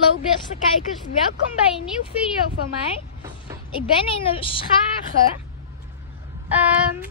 Hallo beste kijkers, welkom bij een nieuwe video van mij. Ik ben in de Schagen. Ehm,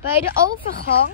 bij de overgang.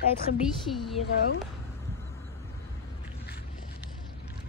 Bij het gebiedje hier ook.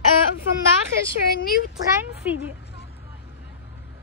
Ehm, vandaag is er een nieuwe treinvideo.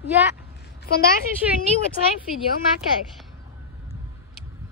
Ja, vandaag is er een nieuwe treinvideo, maar kijk.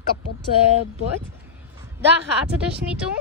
Kapot eh, bord. Daar gaat het dus niet om.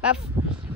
Maar,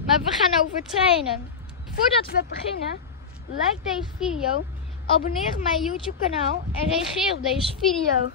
maar we gaan over treinen. Voordat we beginnen, like deze video, abonneer op mijn YouTube kanaal en reageer op deze video.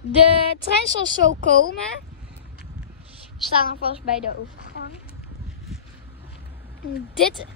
De trein zal zo komen. We staan alvast bij de overgang. Dit,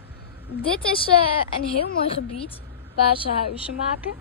dit is eh, een heel mooi gebied waar ze huizen maken.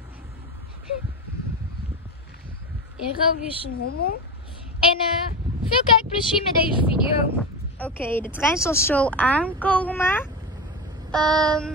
Rode is een hommel. En eh, veel kijkplezier met deze video. Oké, de trein zal zo aankomen. Ehm,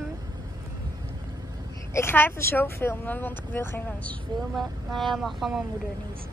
ik ga even zo filmen, want ik wil geen mensen filmen. Nou ja, mag van mijn moeder niet.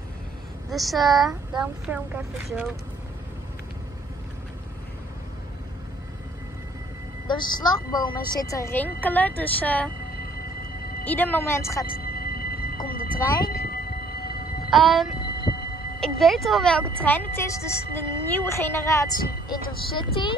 Dus eh, daarom film ik even zo. De slagbomen zitten rinkelen, dus uh, ieder moment gaat, komt de trein. Um, ik weet al welke trein het is, dus de nieuwe generatie Intercity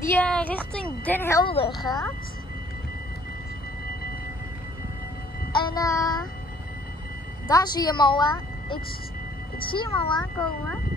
die richting Den Helder gaat. En uh, daar zie je hem al aan. Ik, ik zie hem al aankomen.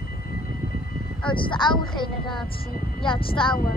Oh, het is de oude generatie. Ja, het is de oude.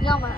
Jammer.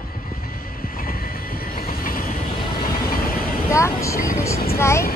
Daar zie je dus de trein.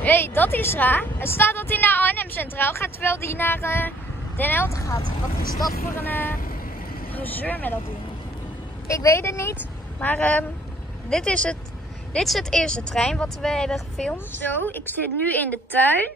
Hé, hey, dat is raar. Het staat dat hij naar Arnhem Centraal gaat, terwijl die naar... Uh, Den Helder gaat. Wat is dat voor een uh, gezeur met dat ding? Ik weet het niet. Maar um, dit, is het, dit is het eerste trein wat we hebben gefilmd. Zo, ik zit nu in de tuin.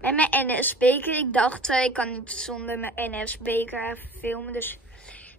Met mijn NS-beker. Ik dacht, uh, ik kan niet zonder mijn NS-beker even filmen. Dus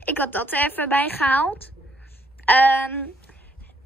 ik had dat er even bij gehaald. Um,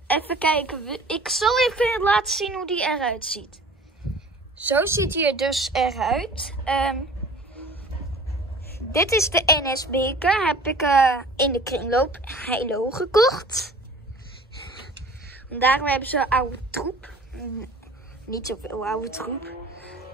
even kijken. Ik zal even laten zien hoe die eruit ziet. Zo ziet hij er dus eruit. Um, dit is de NS beker. Heb ik uh, in de kringloop Heilo gekocht. Daarom hebben ze oude troep. Niet zoveel oude troep.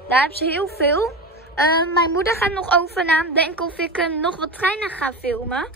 Daar hebben ze heel veel. Uh, mijn moeder gaat nog over nadenken of ik uh, nog wat treinen ga filmen.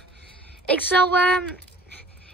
Ik zal, uh,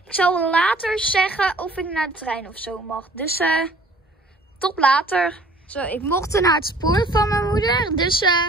ik zal later zeggen of ik naar de trein of zo mag. Dus tot later. Zo, ik mocht naar het spoor van mijn moeder. Dus eh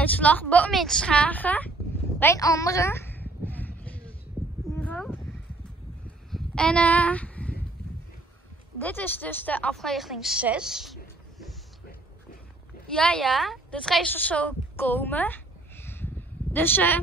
het slagboom in Schagen. Bij een andere. En uh, dit is dus de aflevering 6. Ja, ja. De trein zal zo komen. Dus uh,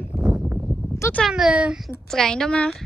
tot aan de trein dan maar.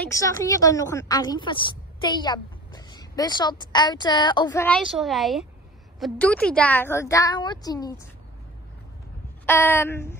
Ik zag hier nog een Arriva bus uit uh, Overijssel rijden. Wat doet hij daar? Daar hoort hij niet. Um,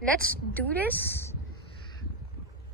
let's do this.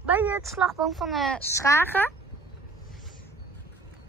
Bij het slagboom van de Schagen.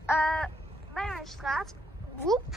Uh, bij mijn straat. Woep.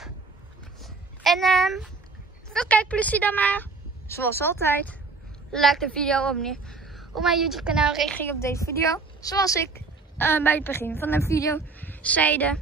En um, veel kijkplezier dan maar. Zoals altijd. Like de video opnieuw. Op mijn YouTube kanaal reageer op deze video. Zoals ik uh, bij het begin van de video zeide.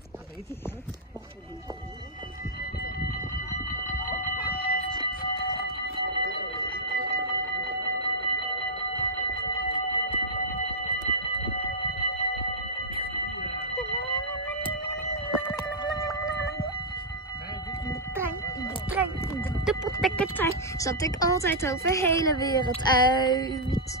Trein zat ik altijd over de hele wereld uit.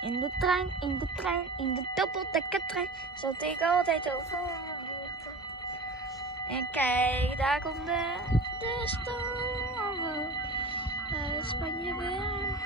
In de trein, in de trein, in de dubbeldekkertrein zat ik altijd over de wereld En kijk, daar komt de, de stoom uit Spanje weer.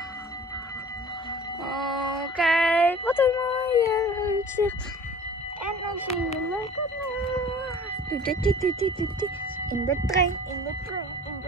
Oh, kijk, wat een mooie uitzicht. En dan zie je lekker naar. In de trein, in de trein, in de trein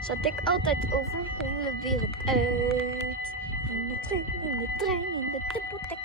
zat ik altijd over de hele wereld uit. In de trein, in de trein, in de trein zat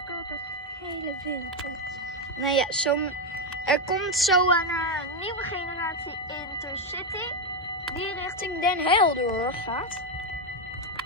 ik altijd de hele wereld uit. Nou ja, zo, er komt zo een uh, nieuwe generatie Intercity. die richting Den Helder gaat.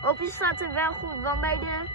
Hoop je staat er wel goed, want bij de,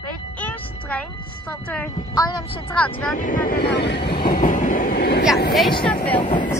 bij de eerste trein staat er Arnhem Centraal, terwijl die naar Den Helder. Ja, deze staat wel goed.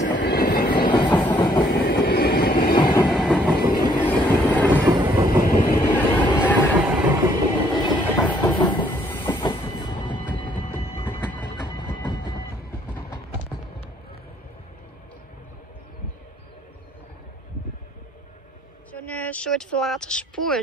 Zo'n eh, soort verlaten spoor.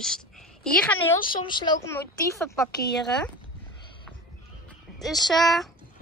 Hier gaan heel soms locomotieven parkeren. Dus eh,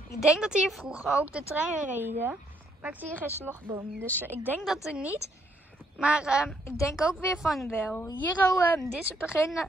ik denk dat hier vroeger ook de treinen reden. Maar ik zie hier geen slagboom. Dus eh, ik denk dat er niet. Maar eh, ik denk ook weer van wel. Hier, oh, eh, dit is het begin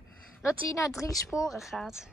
dat hij naar drie sporen gaat.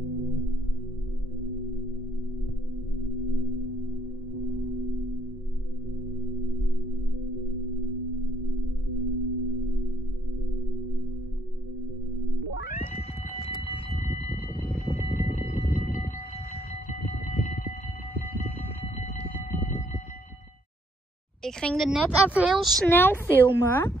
Ik ging er net even heel snel filmen.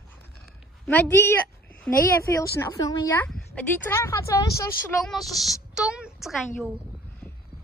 Maar die... Nee, even heel snel filmen, ja. Maar die trein gaat wel zo sloom als een stoomtrein, joh.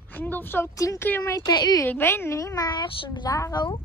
Ging op zo 10 km per uur. Ik weet het niet, maar daar ook.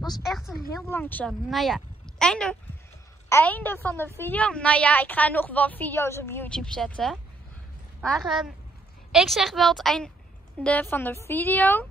was echt heel langzaam. Nou ja, einde, einde van de video. Nou ja, ik ga nog wat video's op YouTube zetten. Maar ehm, ik zeg wel het einde van de video.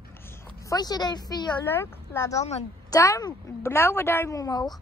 Vond je deze video leuk? Laat dan een duim, blauwe duim omhoog.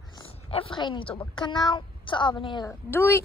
En vergeet niet op het kanaal te abonneren. Doei!